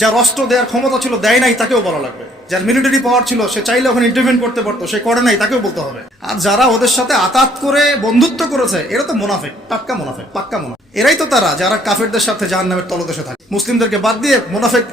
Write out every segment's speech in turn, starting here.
যার অস্ত্র দেওয়ার ক্ষমতা ছিল, দেয় নাই, তাকেও বলা লাগবে। যার মিলিটারি পাওয়ার ছিল, সে চাইলে ওখানে ইন্টারভেন করতে পারতো, সে করে নাই, তাকেও বলতে হবে। আর যারা ওদের সাথে আতাত করে বন্ধুত্ব করেছে, এরা তো মোনাফেক, টাটকা মোনাফেক, পাক্কা মোনাফেক। এরাই তো তারা, যারা কাফেরদের সাথে জাহান নামের তলদেশে থাকে। মুসলিমদেরকে বাদ দিয়ে মোনাফেক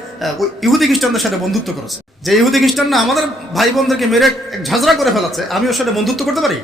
ইহুদি খ্রিস্টানদের সাথে বন্ধুত্ব করেছে। যে ইহুদি খ্রিস্টানরা আমাদের ভাই বোনদেরকে মেরে ঝাঁঝরা করে ফেলাচ্ছে, আমি ওর সাথে বন্ধুত্ব করতে পারি?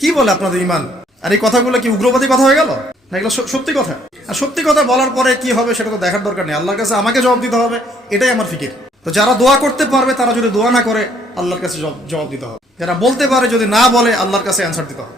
কি বলে আপনাদের ইমান? আর এই কথাগুলো কি উগ্রবাদী কথা হয়ে গেল? না, এগুলো সত্যি কথা? আর সত্যি কথা বলার পরে কি হবে সেটা তো দেখার দরকার নেই। আল্লাহর কাছে আমাকে জবাব দিতে হবে, এটাই আমার ফিকির। তো যারা দোয়া করতে পারবে, তারা যদি দোয়া না করে, আল্লাহর কাছে জবাব- দিতে হবে। যারা বলতে পারে, যদি না বলে, আল্লাহর কাছে অ্যান্সার দিতে হবে।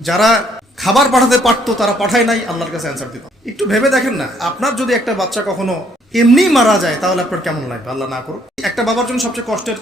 যারা খাবার পাঠাতে পারতো, তারা পাঠায় নাই, আল্লাহর কাছে অ্যান্সার দিত একটু ভেবে দেখেন না, আপনার যদি একটা বাচ্চা কখনো এমনি মারা যায়, তাহলে আপনার কেমন লাগবে? আল্লাহ না করুক। একটা বাবার জন্য সবচেয়ে কষ্টের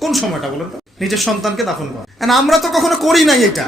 কোন সময়টা বলেন তো? নিজের সন্তানকে দাফন করা। আমরা তো কখনো করি নাই এটা।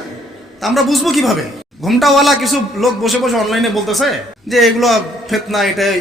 আমরা বুঝব কীভাবে? ঘুমটাওয়ালা কিছু লোক বসে বসে অনলাইনে বলতেছে যে এগুলো ফেতনা এটাই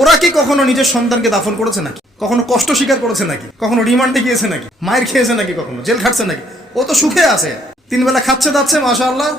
ওরা কি কখনো নিজের সন্তানকে দাফন করেছে নাকি? কখনো কষ্ট স্বীকার করেছে নাকি? কখনো রিমান্ডে গিয়েছে নাকি? মায়ের খেয়েছে নাকি কখনো? জেল খাটছে নাকি? ও তো সুখে আছে। তিন বেলা খাচ্ছে দাচ্ছে মাসা আল্লাহ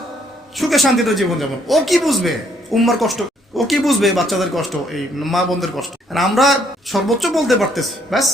সুখে শান্তিতে জীবন যেমন ও কি বুঝবে? উম্মার কষ্ট। ও কি বুঝবে বাচ্চাদের কষ্ট, এই মা বোনদের কষ্ট? আমরা সর্বোচ্চ বলতে পারতেছি, ব্যাস।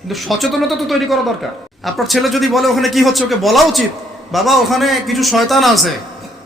কিন্তু সচেতনতা তো তৈরি করা দরকার। আপনার ছেলে যদি বলে ওখানে কি হচ্ছে, ওকে বলা উচিত, বাবা, ওখানে কিছু শয়তান আছে।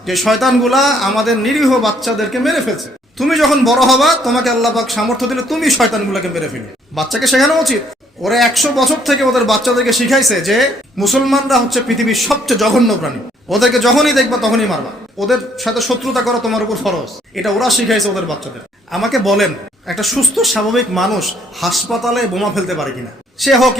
যে শয়তানগুলা আমাদের নিরীহ বাচ্চাদেরকে মেরে ফেলছে। তুমি যখন বড় হবা, তোমাকে আল্লাহ পাক সামর্থ্য দিলে তুমি শয়তানগুলোকে মেরে ফেলি বাচ্চাকে শেখানো উচিত। ওরা একশো বছর থেকে ওদের বাচ্চাদেরকে শিখাইছে যে মুসলমানরা হচ্ছে পৃথিবীর সবচেয়ে জঘন্য প্রাণী। ওদেরকে যখনই দেখবা, তখনই মারবা। ওদের সাথে শত্রুতা করা তোমার উপর ফরজ। এটা ওরা শিখাইছে ওদের বাচ্চাদের। আমাকে বলেন, একটা সুস্থ, স্বাভাবিক মানুষ হাসপাতালে বোমা ফেলতে পারে কিনা? সে হোক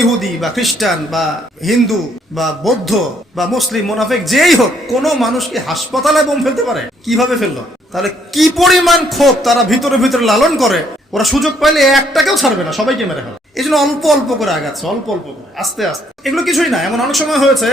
ইহুদি বা খ্রিস্টান বা হিন্দু বা বৌদ্ধ বা মুসলিম, মোনাফেক, যেই হোক, কোনো মানুষকে হাসপাতালে বোম ফেলতে পারে। কীভাবে ফেলল? তাহলে কি পরিমাণ ক্ষোভ তারা ভিতরে ভিতরে লালন করে? ওরা সুযোগ পাইলে একটাকেও ছাড়বে না, সবাইকে মেরে ফেলে এই জন্য অল্প অল্প করে আগাচ্ছে, অল্প অল্প করে, আস্তে আস্তে। এগুলো কিছুই না, এমন অনেক সময় হয়েছে,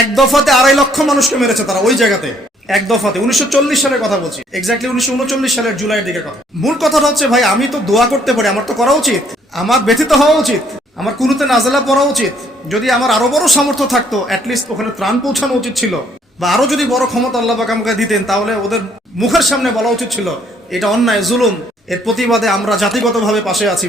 এক দফাতে আড়াই লক্ষ মানুষকে মেরেছে তারা ওই জায়গাতে। এক দফাতে, উনিশশো চল্লিশ সালের কথা বলছি। এক্স্যাক্টলি উনিশশো উনচল্লিশ সালের জুলাইয়ের দিকে কথা। মূল কথাটা হচ্ছে, ভাই, আমি তো দোয়া করতে পারি, আমার তো করা উচিত। আমার ব্যথিত হওয়া উচিত। আমার কুনুতে নাজালা পড়া উচিত। যদি আমার আরও বড় সামর্থ্য থাকতো অ্যাটলিস্ট ওখানে ত্রাণ পৌঁছানো উচিত ছিল। বা আরও যদি বড় ক্ষমতা আল্লাহ আমাকে দিতেন, তাহলে ওদের মুখের সামনে বলা উচিত ছিল, এটা অন্যায়, জুলুম। এর প্রতিবাদে আমরা জাতিগতভাবে পাশে আছি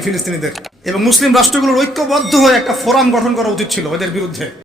ফিলিস্তিনিদের। এবং মুসলিম রাষ্ট্রগুলোর ঐক্যবদ্ধ হয়ে একটা ফোরাম গঠন করা উচিত ছিল ওদের বিরুদ্ধে।